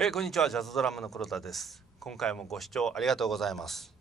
えーこんにちは。ジャズドラムの黒田です。今回もご視聴ありがとうございます。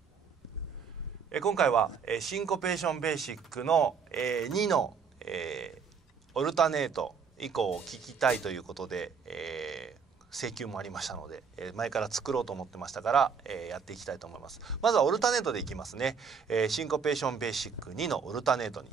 えー今回は、えーシンコペーションベーシックの、えー2の、えーオルタネート以降を聞きたいということで、えー請求もありましたので、えー前から作ろうと思ってましたから、えーやっていきたいと思います。まずはオルタネートでいきますね、えーシンコペーションベーシック2のオルタネートに、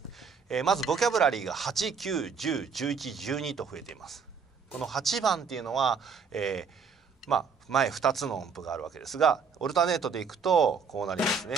えーまずボキャブラリーが89101112と増えています。この8番っていうのは、えーまあ前2つの音符があるわけですがオルタネートでいくとこうなりますね。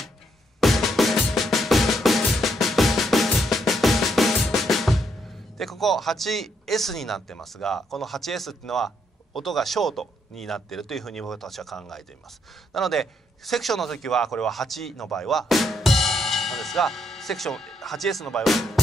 でここ 8S になってますがこの 8S っていうのは音がショートになっているというふうに僕たちは考えています。なのでセクションの時はこれは8の場合はなんですがセクション 8S の場合は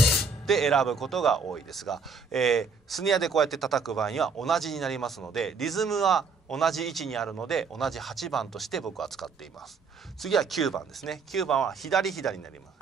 で選ぶことが多いですが、えースネアでこうやって叩く場合には同じになりますのでリズムは同じ位置にあるので同じ8番として僕は使っています。次は9番ですね。9番は左左になります。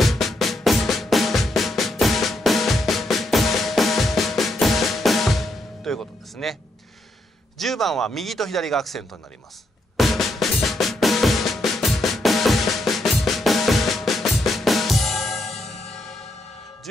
ということですね。10番は右と左がアクセントになります。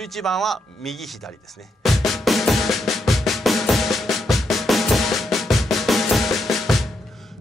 11番は右左ですね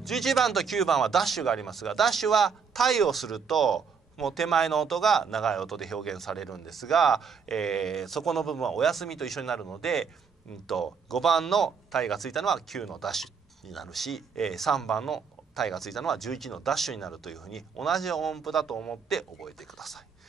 11番と9番はダッシュがありますがダッシュはタイをするともう手前の音が長い音で表現されるんですが、えーそこの部分はお休みと一緒になるので、うん、と5番のタイがついたのは9のダッシュになるし、えー3番のタイがついたのは11のダッシュになるというふうに同じ音符だと思って覚えてください。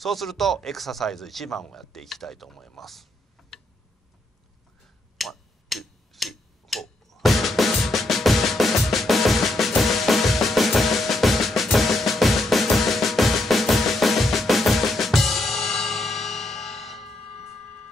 そうするとエクササイズ1番をやっていきたいと思います。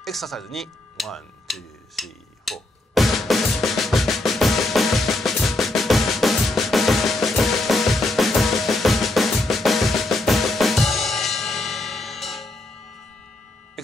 エクササイズ2 1 2 3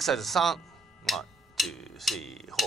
クサイズ3ワンツースリーー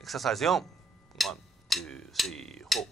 エクササイズ4ワンツースリーフォー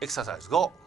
エクササイズ5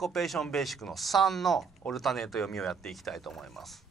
コペーションベーシックの3のオルタネート読みをやっていきたいと思います。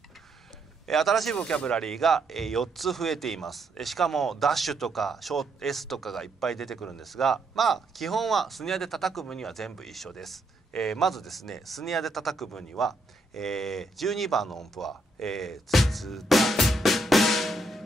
え新しいボキャブラリーがえ4つ増えています。えしかもダッシュとかショー S とかがいっぱい出てくるんですがまあ基本はスネアで叩く分には全部一緒です、えーまずですねスネアで叩く分には、えー12番の音符は、えー、ツツタ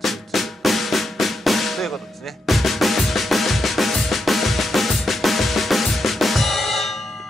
ツツということですね。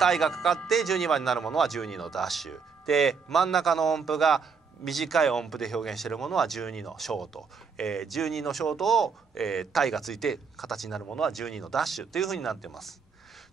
タイがかかって12番になるものは12のダッシュ。で真ん中の音符が短い音符で表現しているものは12のショート、えー、12のショートを、えー、タイがついて形になるものは12のダッシュというふうになっています。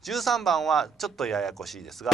13番はちょっとややこしいですが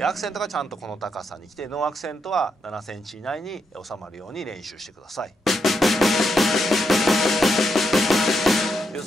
アクセントがちゃんとこの高さに来てノーアクセントは7センチ以内に収まるように練習してください。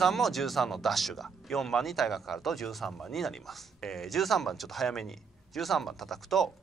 13も13のダッシュが。4番に体がかかると13番になります、えー、13番ちょっと早めに。13番叩くと。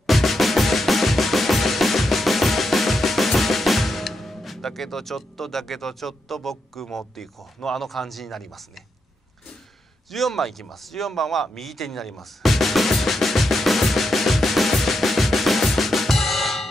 だけどちょっとだけどちょっと僕もっていこうのあの感じになりますね。14番いきます。14番は右手になります。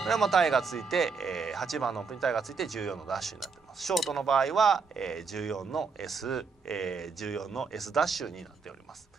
これもタイがついて、えー、8番の音符にタイがついて14のダッシュになってます。ショートの場合は、えー、14の S、えー、14の S ダッシュになっております。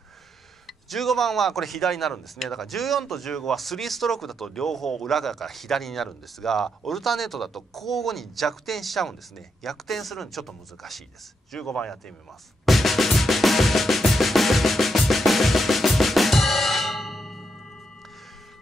15番はこれ左になるんですね。だから14と15は3ストロークだと両方裏側から左になるんですがオルタネートだと交互に逆転しちゃうんですね。逆転するのちょっと難しいです。15番やってみます。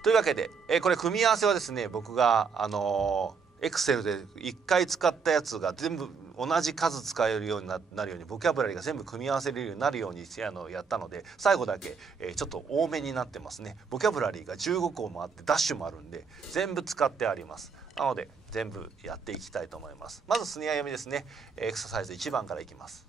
というわけで、えー、これ組み合わせはですね僕があのエクセルで1回使ったやつが全部同じ数使えるようになるようにボキャブラリーが全部組み合わせるようになるようにあのやったので最後だけ、えー、ちょっと多めになってますね。ボキャブラリーが15個もあってダッシュもあるんで全部使ってあります。なので全部やっていきたいと思います。まずスネア読みですね。エクササイズ1番からいきます。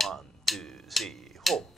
1 2 3 4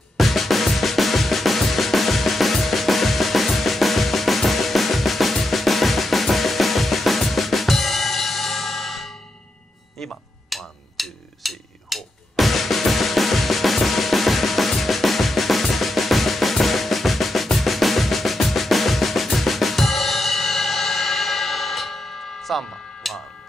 3番ワン、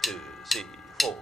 ツー、スリー、フォー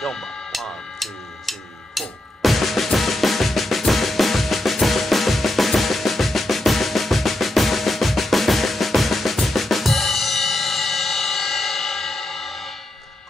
4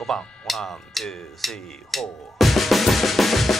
番ワン、ツー、スリー、フォ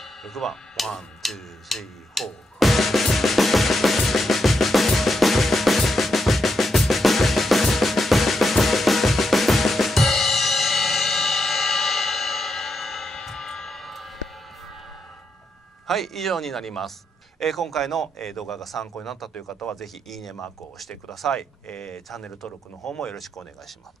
はい以上になります、えー今回の、え動画が参考になったという方はぜひいいねマークを押してください、えーチャンネル登録の方もよろしくお願いします。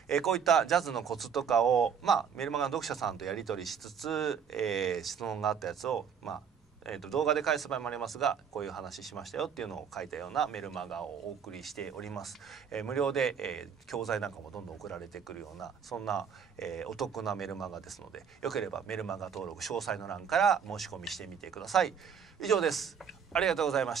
えーこういったジャズのコツとかを、まあ、メルマガの読者さんとやり取りしつつ、えー質問があったやつを、まあえー、と動画で返す場合もありますがこういう話しましたよっていうのを書いたようなメルマガをお送りしております、えー無料で、えー教材なんかもどんどん送られてくるようなそんな、えーお得なメルマガですのでよければメルマガ登録詳細の欄から申し込みしてみてください。以上です。ありがとうございまし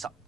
た。